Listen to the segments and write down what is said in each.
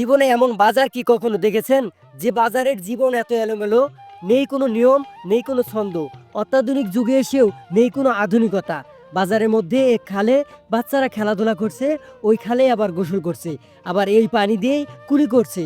জীবনে এমন বাজার কি কখনো দেখেছেন? যে বাজারের জীবন এত এলোমেলো, নেই কোনো নিয়ম, নেই কোনো ছন্দ। অত্যাধুনিক যুগে এসেও নেই কোনো আধুনিকতা। বাজারের মধ্যে এক খালে বাচ্চারা খেলাধুলা করছে, ওই খালে আবার গোসল করছে, আবার এই পানি দিয়েই কুলি করছে।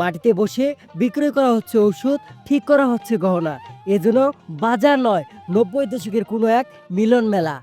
মাটিতে বসে বিক্রয় করা হচ্ছে ওষুধ ঠিক করা হচ্ছে গহনা। এজন্য বাজার নয়, নব্বই দশকের কোনো এক মিলন মেলা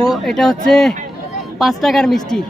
ও এটা হচ্ছে পাঁচ টাকার মিষ্টি।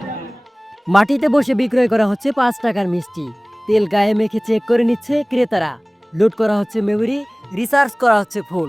মাটিতে বসে বিক্রয় করা হচ্ছে পাঁচ টাকার মিষ্টি। তেল গায়ে মেখে চেক করে নিচ্ছে ক্রেতারা। লোড করা হচ্ছে মেমোরি, রিসার্চ করা হচ্ছে ফোন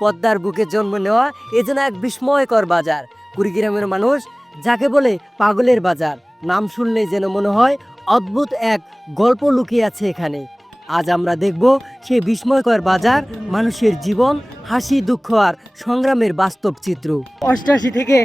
পদ্মার বুকে জন্ম নেওয়া এ যেন এক বিস্ময়কর বাজার। কুড়িগ্রামের মানুষ যাকে বলে পাগলের বাজার। নাম শুনলেই যেন মনে হয় অদ্ভুত এক গল্প লুকিয়ে আছে এখানে। আজ আমরা দেখব সেই বিস্ময়কর বাজার, মানুষের জীবন, হাসি, দুঃখ আর সংগ্রামের বাস্তব চিত্র। অষ্টাশি থেকে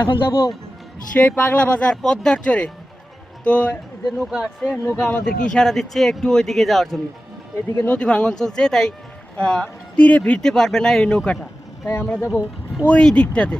এখন যাব সেই পাগলা বাজার পদ্মার চরে। তো যে নৌকা আসছে, নৌকা আমাদেরকে ইশারা দিচ্ছে একটু ওইদিকে যাওয়ার জন্য। এদিকে নদী ভাঙন চলছে, তাই তীরে ভিড়তে পারবে না এই নৌকাটা। তাই আমরা যাব ওই দিকটাতে।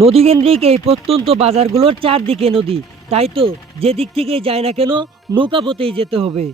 নদীকেন্দ্রিক এই প্রত্যন্ত বাজারগুলোর চারদিকে নদী। তাই তো যে দিক থেকে যায় না কেন নৌকা পথেই যেতে হবে।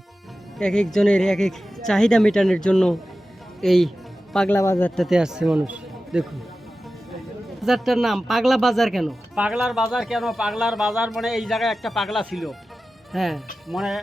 এক একজনের এক এক চাহিদা মেটানোর জন্য এই পাগলা বাজারটাতে আসছে মানুষ। দেখুন। বাজারটার নাম পাগলা বাজার কেন? পাগলার বাজার কেন? পাগলার বাজার মানে এই জায়গায় একটা পাগলা ছিল। হ্যাঁ। মানে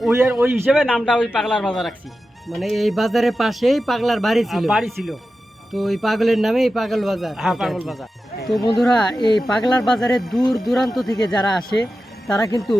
ওই ওই হিসেবে নামটা ওই পাগলার বাজার রাখছি। মানে এই বাজারের পাশেই পাগলার বাড়ি ছিল। বাড়ি ছিল। তো এই পাগলের নামে এই পাগল বাজার। হ্যাঁ পাগল বাজার। তো বন্ধুরা এই পাগলার বাজারে দূর দূরান্ত থেকে যারা আসে তারা কিন্তু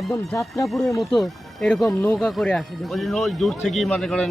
একদম যাত্রাপুরের মতো এরকম নৌকা করে আসে দেখুন। ওই জন্য দূর থেকেই মনে করেন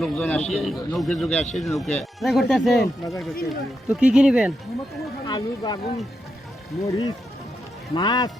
লোকজন আসে নৌকে যুগে আসে নৌকে। বাজার করতে আসেন তো কি কি নিবেন আলু বাগুন মরিচ মাছ।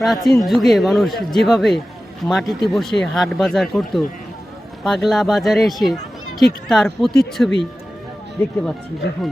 প্রাচীন যুগে মানুষ যেভাবে মাটিতে বসে হাট বাজার করত পাগলা বাজারে এসে ঠিক তার প্রতিচ্ছবি দেখতে পাচ্ছি দেখুন।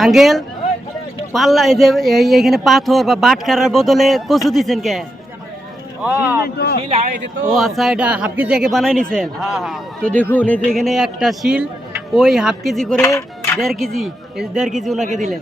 আঙ্কেল পাল্লা এই যে এই- এইখানে পাথর বা বাটখারার বদলে কচু দিচ্ছেন কে? ও আচ্ছা এটা হাফ কেজি আগে বানাই নিছেন। তো দেখুন এই যে এখানে একটা শিল ওই হাফ কেজি করে দেড় কেজি এই দেড় কেজি ওনাকে দিলেন।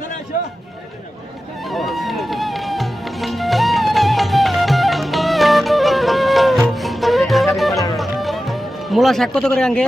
মূলা শাক কত করে আঙ্কে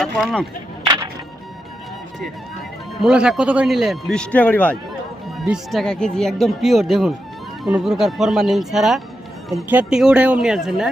মূলা শাক কত করে নিলেন? বিশ টাকা করি ভাই। বিশ টাকা কেজি একদম পিওর দেখুন। কোনো প্রকার ফরমালিন ছাড়া। ক্ষেত থেকে উঠে অমনি আনছেন না?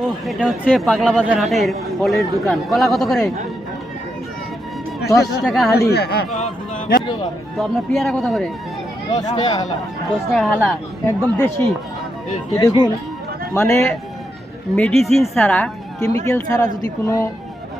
ও এটা হচ্ছে পাগলা বাজার হাটের ফলের দোকান। কলা কত করে? দশ টাকা হালি। তো আপনার পেয়ারা কত করে? দশ টাকা হালা। একদম দেশি। তো দেখুন মানে মেডিসিন ছাড়া কেমিক্যাল ছাড়া যদি কোনো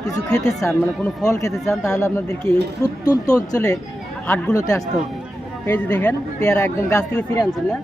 কিছু খেতে চান মানে কোনো ফল খেতে চান তাহলে আপনাদেরকে এই প্রত্যন্ত অঞ্চলের হাটগুলোতে আসতে হবে। এই যে দেখেন পেয়ারা একদম গাছ থেকে ছিঁড়ে আনছেন না?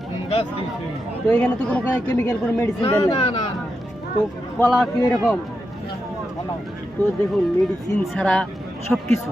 তো এখানে তো কোনো কেমিক্যাল কোনো মেডিসিন দেন না তো কলা কি এরকম? তো দেখুন মেডিসিন ছাড়া সব কিছু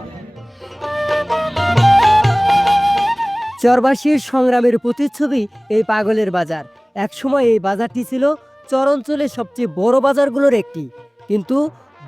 চরবাসীর সংগ্রামের প্রতিচ্ছবি এই পাগলের বাজার। একসময় এই বাজারটি ছিল চর অঞ্চলের সবচেয়ে বড় বাজারগুলোর একটি। কিন্তু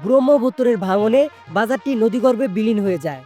ব্রহ্মপুত্রের ভাঙনে বাজারটি নদীগর্ভে বিলীন হয়ে যায়।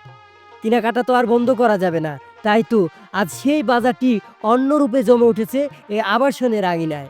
কেনাকাটা তো আর বন্ধ করা যাবে না। তাই তো আজ সেই বাজারটি অন্যরূপে জমে উঠেছে এই আবাসনের আঙিনায়।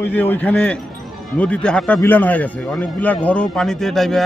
ওই যে ওইখানে নদীতে হাটটা বিলান হয়ে গেছে। অনেকগুলা ঘরও পানিতে ডাইবা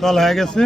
তল হয়ে গেছে।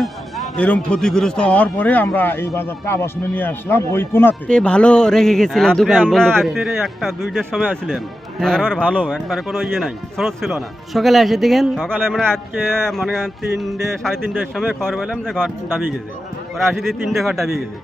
এরকম ক্ষতিগ্রস্ত হওয়ার পরে আমরা এই বাজারটা আবাসনে নিয়ে আসলাম ওই কোনাতে। ভালো রেখে গেছিলেন দোকান বন্ধ করে। একটা দুইটার সময় আসলেন। হ্যাঁ। একবার ভালো একবার কোনো ইয়ে নাই ছিল না। সকালে এসে দেখেন? সকালে মানে আজকে মনে করেন তিনটে সাড়ে তিনটের সময় খবর পেলাম যে ঘর ডাবি গেছে। ওরা আসি দিয়ে তিনটে ঘর ডাবি গেছে।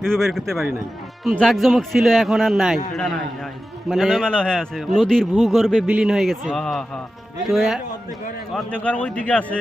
কিছু বের করতে পারি নাই। জাকজমক ছিল এখন আর নাই। মানে হয়ে নদীর ভূগর্ভে বিলীন হয়ে গেছে। হ্যাঁ হ্যাঁ তো অর্ধেক ওই দিকে আছে।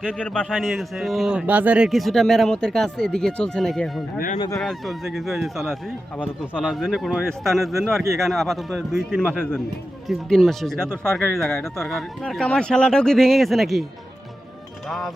কে কে বাসায় নিয়ে গেছে? তো বাজারের কিছুটা মেরামতের কাজ এদিকে চলছে নাকি এখন? নিরামিষের কাজ চলছে কিছু এই যে চলাছি আপাতত চলার জন্য কোনো স্থানের জন্য আর কি এখানে আপাতত দুই তিন মাসের জন্য। তিন- তিন মাসের এটা তো সরকারি জায়গা এটা সরকার কামার শালাটাও কি ভেঙে গেছে নাকি?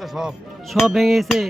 সব। সব ভেঙে গেছে?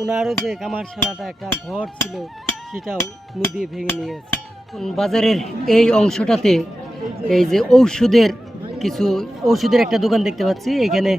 ওনারও যে কামার শালাটা একটা ঘর ছিল সেটাও নদী ভেঙে নিয়ে গেছে। বাজারের এই অংশটাতে এই যে ঔষধের কিছু ঔষধের একটা দোকান দেখতে পাচ্ছি এখানে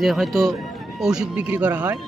যে হয়তো ঔষধ বিক্রি করা হয়।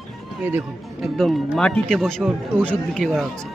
এই দেখুন একদম মাটিতে বসে ঔষধ বিক্রি করা হচ্ছে।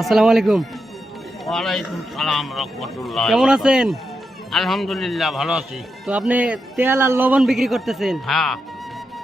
আসসালামু আলাইকুম। ওয়ালাইকুম সালাম রহমতুল্লাহ কেমন আছেন? আলহামদুলিল্লাহ ভালো আছি। তো আপনি তেল আর লবণ বিক্রি করতেছেন? হ্যাঁ।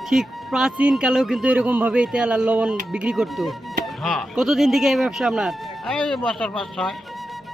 ঠিক প্রাচীন কালেও কিন্তু এরকম ভাবে তেল আর লবণ বিক্রি করতো। হ্যাঁ। কতদিন থেকে এই ব্যবসা আপনার? এই বছর পাঁচ ছয়।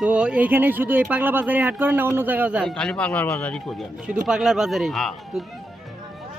তো এইখানে শুধু এই পাগলা বাজারে হাট করেন না অন্য জায়গায় যান? খালি পাগলার বাজারই করি শুধু পাগলার বাজারে হ্যাঁ। তো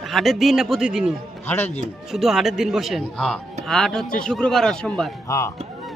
হাটের দিন না প্রতিদিনই? হাটের দিন। শুধু হাটের দিন বসেন? হ্যাঁ। হাট হচ্ছে শুক্রবার আর সোমবার। হ্যাঁ।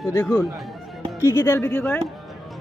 তো দেখুন কি কি তেল বিক্রি করেন?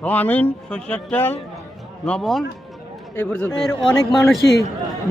সোয়াবিন সরষের তেল লবণ এই পর্যন্ত। এর অনেক মানুষই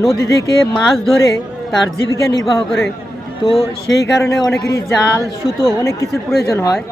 নদী থেকে মাছ ধরে তার জীবিকা নির্বাহ করে। তো সেই কারণে অনেকেরই জাল সুতো অনেক কিছুর প্রয়োজন হয়।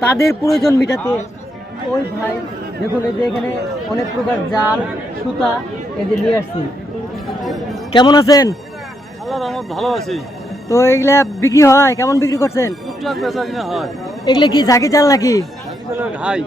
তাদের প্রয়োজন মেটাতে ওই ভাই দেখুন এই যে এখানে অনেক প্রকার জাল সুতা এই যে নিয়ে আসছি কেমন আছেন? রহমত ভালো আছি। তো এগুলা বিক্রি হয় কেমন বিক্রি করছেন? টুকটাক বেচা কিনা হয়। এগুলা কি ঝাঁকি চাল নাকি? ঘাই।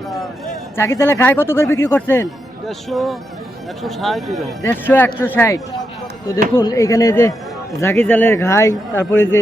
ঝাঁকি চালে ঘাই কত করে বিক্রি করছেন? দেড়শো একশো ষাট দেড়শো একশো ষাট। তো দেখুন এখানে যে ঝাঁকি জালের ঘাই তারপরে যে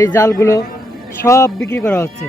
এই জালগুলো সব বিক্রি করা হচ্ছে।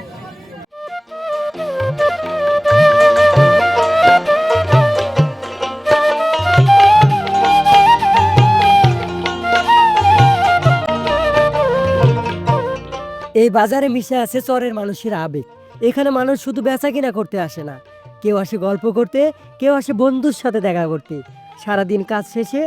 এই বাজারে মিশে আছে চরের মানুষের আবেগ। এখানে মানুষ শুধু বেচা কিনা করতে আসে না। কেউ আসে গল্প করতে কেউ আসে বন্ধুর সাথে দেখা করতে। সারাদিন কাজ শেষে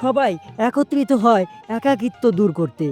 সবাই একত্রিত হয় একাকিত্ব দূর করতে।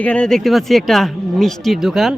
এখানে দেখতে পাচ্ছি একটা মিষ্টির দোকান।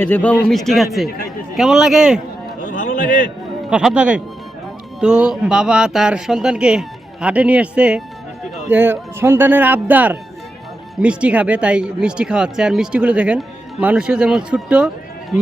এই যে বাবু মিষ্টি খাচ্ছে। কেমন লাগে? ভালো লাগে। সব থাকে তো বাবা তার সন্তানকে হাটে নিয়ে এসছে সন্তানের আবদার মিষ্টি খাবে তাই মিষ্টি খাওয়াচ্ছে। আর মিষ্টিগুলো দেখেন মানুষও যেমন ছোট্ট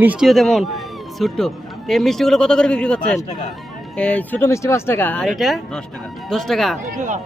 মিষ্টিও তেমন ছোট্ট। এই মিষ্টিগুলো কত করে বিক্রি করছেন? ছোট মিষ্টি পাঁচ টাকা আর এটা? দশ টাকা।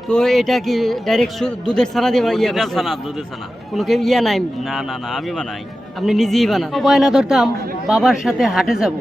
তো এটা কি ডাইরেক্ট দুধের ছানা দিয়ে ইয়ে করছেন? দুধের ছানা। কোনো কেউ ইয়া নাই? না না না আমি বানাই। আপনি নিজেই বানান। বায়না ধরতাম বাবার সাথে হাটে যাব।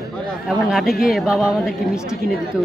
এবং হাটে গিয়ে বাবা আমাদেরকে মিষ্টি কিনে দিত।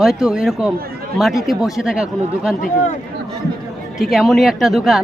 হয়তো এরকম মাটিতে বসে থাকা কোনো দোকান থেকে। ঠিক এমনই একটা দোকান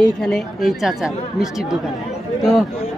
এইখানে এই চাচা মিষ্টির দোকান। তো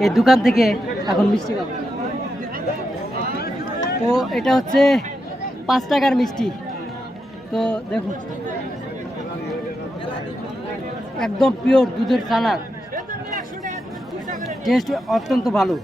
এই দোকান থেকে এখন মিষ্টি খাব তো এটা হচ্ছে পাঁচ টাকার মিষ্টি। তো দেখুন, একদম পিওর দুধের কালার টেস্ট অত্যন্ত ভালো।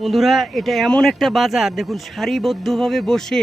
বন্ধুরা, এটা এমন একটা বাজার, দেখুন, সারিবদ্ধভাবে বসে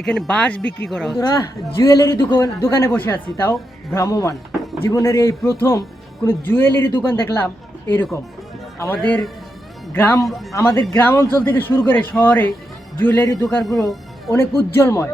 এখানে বাঁশ বিক্রি করা বন্ধুরা, জুয়েলারি দোকান বসে আছি, তাও ভ্রাম্যমান জীবনের এই প্রথম কোনো জুয়েলারি দোকান দেখলাম, এরকম। আমাদের গ্রাম আমাদের গ্রাম অঞ্চল থেকে শুরু করে শহরে জুয়েলারি দোকানগুলো অনেক উজ্জ্বলময়।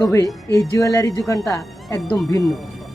তবে এই জুয়েলারি দোকানটা একদম ভিন্ন।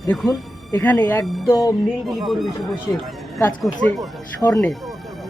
দেখুন এখানে একদম নিরিবিলি পরিবেশে বসে কাজ করছে স্বর্ণের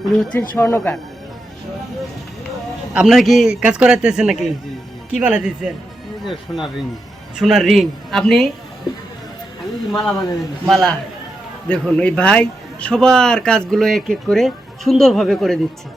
উনি হচ্ছেন স্বর্ণকার। আপনার কি কাজ করাতেছেন নাকি? কি বানাতেছেন সোনার রিং। সোনার রিং। আপনি? মালা বানাবেন মালা। দেখুন এই ভাই সবার কাজগুলো এক এক করে সুন্দরভাবে করে দিচ্ছে।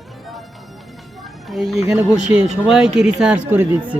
এই এখানে বসে সবাইকে রিচার্জ করে দিচ্ছে।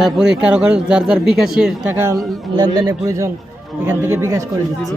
তারপরে কারও কারও যার যার বিকাশের টাকা লেনদেনের প্রয়োজন এখান থেকে বিকাশ করে দিচ্ছে।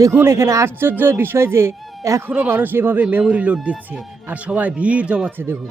দেখুন এখানে আশ্চর্য বিষয় যে এখনও মানুষ এভাবে মেমোরি লোড দিচ্ছে আর সবাই ভিড় জমাচ্ছে দেখুন।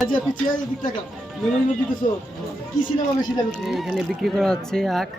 এখানে বিক্রি করা হচ্ছে আখ।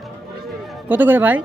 কত করে ভাই?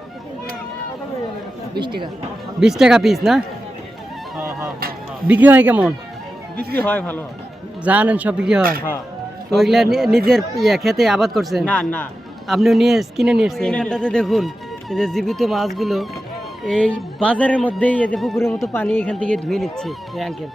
বিশ টাকা। বিশ টাকা পিস না? বিক্রি হয় কেমন? বিক্রি হয় ভালো। জানেন সব বিক্রি হয়? হ্যাঁ। তো এগুলা নিজের ইয়ে খেতে আবাদ করছেন? না না। আপনিও নিয়ে কিনে নিয়েছেন এখানটাতে দেখুন এই যে জীবিত মাছগুলো এই বাজারের মধ্যেই এই যে পুকুরের মতো পানি এখান থেকে ধুয়ে নিচ্ছে এই আঙ্কেল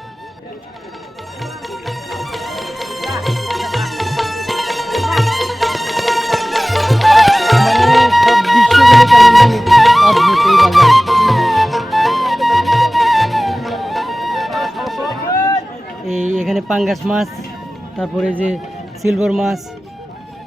এখানে পাঙ্গাস মাছ তারপরে যে সিলভার মাছ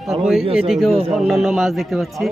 তারপরে এদিকেও অন্যান্য মাছ দেখতে পাচ্ছি।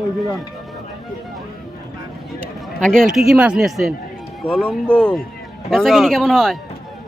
আঙ্কেল কি কি মাছ নিয়ে আসছেন? কলম্বো বেচা কিনি কেমন হয়?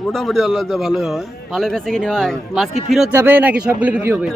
মোটামুটি আল্লাহ যা ভালো হয়। ভালো বেচে কিনে হয়। মাছ কি ফেরত যাবে নাকি সবগুলো বিক্রি হবে?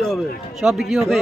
সব বিক্রি হবে।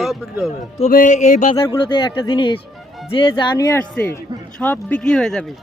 তবে এই বাজারগুলোতে একটা জিনিস যে যা নিয়ে আসছে সব বিক্রি হয়ে যাবে।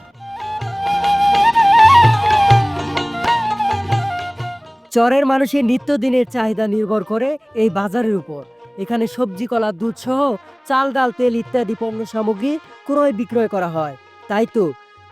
চরের মানুষের নিত্যদিনের চাহিদা নির্ভর করে এই বাজারের উপর। এখানে সবজি, কলা, দুধ সহ চাল, ডাল, তেল ইত্যাদি পণ্য সামগ্রী ক্রয় বিক্রয় করা হয়। তাই তো,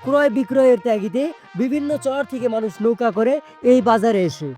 ক্রয় বিক্রয়ের ত্যাগিতে বিভিন্ন চর থেকে মানুষ নৌকা করে এই বাজারে এসে।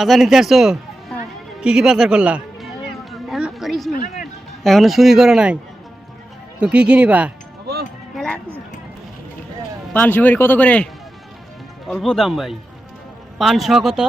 বাজার নিতে আসছো? কি কি বাজার করলা? এখনও শুরু করো নাই? তো কি কিনিবা? পান সুপারি কত করে? অল্প দাম ভাই। পাঁচশো কত?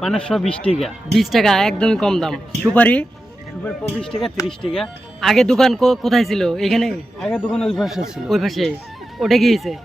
পাঁচশো বিশ টাকা। বিশ টাকা একদমই কম দাম। সুপারি? সুপারি পঁচিশ টাকা তিরিশ টাকা। আগে দোকান কো- কোথায় ছিল? এখানে? আগে দোকান ওই পাশে ছিল। ওই পাশে। ওটা কি হয়েছে?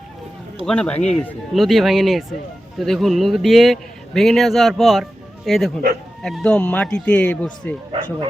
ওখানে ভেঙে গেছে। নদী ভেঙে নিয়েছে তো দেখুন নদী দিয়ে ভেঙে নিয়ে যাওয়ার পর এই দেখুন, একদম মাটিতে বসছে সবাই।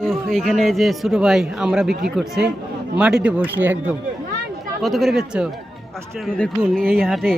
তো এইখানে যে ছোট ভাই আমরা বিক্রি করছে, মাটিতে বসে একদম। কত করে বেচছো? দেখুন, এই হাটে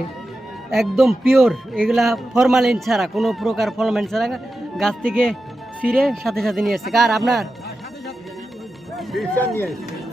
একদম পিওর, এগুলা ফরমালিন ছাড়া, কোনো প্রকার ফরমালিন ছাড়া গাছ থেকে ফিরে সাথে সাথে নিয়ে আসছে কার, আপনার?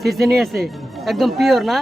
শীর্ষে নিয়ে একদম পিওর না?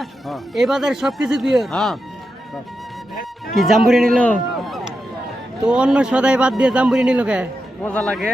এই বাজারে সবকিছু পিওর হ্যাঁ। কি জাম্বুরি নিল? তো অন্য সদাই বাদ দিয়ে জাম্বুরি নিল কে? মজা লাগে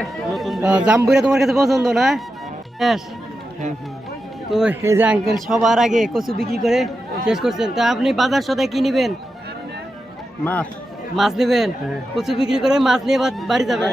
জাম্বুরি তোমার কাছে পছন্দ না? শেষ। তো এই যে আঙ্কেল সবার আগে কচু বিক্রি করে শেষ করছেন। তো আপনি বাজার সদাই কি নিবেন? মাছ। মাছ নেবেন? কচু বিক্রি করে মাছ নিয়ে বাড়ি যাবেন?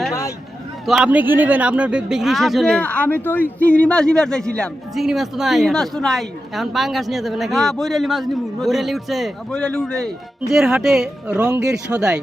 তো আপনি কি নেবেন? আপনার বিক্রি শেষ হলে। আমি তো ওই চিংড়ি মাছ নিবার চাইছিলাম। চিংড়ি মাছ তো নাই চিংড়ি মাছ তো নাই। এখন পাঙ্গাস নিয়ে যাবেন নাকি? না বৈরালি মাছ নিবু বরেলি উঠছে। বৈরালি উঠে। গঞ্জের হাটে রঙ্গের সদাই।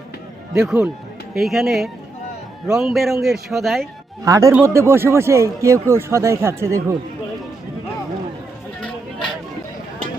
দেখুন এইখানে রং বেরঙের সদাই। হাটের মধ্যে বসে বসে কেউ কেউ সদাই খাচ্ছে দেখুন।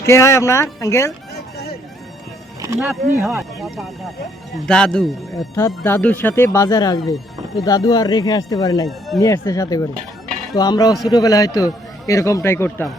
কে হয় আপনার আঙ্কেল? নাতনি হয়। দাদু। অর্থাৎ দাদুর সাথে বাজার আসবে। তো দাদু আর রেখে আসতে পারে নাই, নিয়ে আসতে সাথে করে। তো আমরাও ছোটোবেলায় হয়তো এরকমটাই করতাম।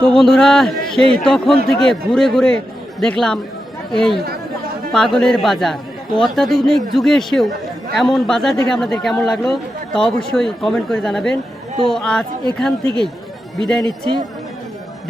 তো বন্ধুরা, সেই তখন থেকে ঘুরে ঘুরে দেখলাম এই পাগলের বাজার। তো অত্যাধুনিক যুগে এসেও এমন বাজার দেখে আপনাদের কেমন লাগল তা অবশ্যই কমেন্ট করে জানাবেন। তো আজ এখান থেকেই বিদায় নিচ্ছি।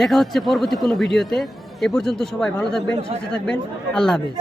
দেখা হচ্ছে পরবর্তী কোনো ভিডিওতে। এ পর্যন্ত সবাই ভালো থাকবেন, সুস্থ থাকবেন। আল্লাহ হাফেজ।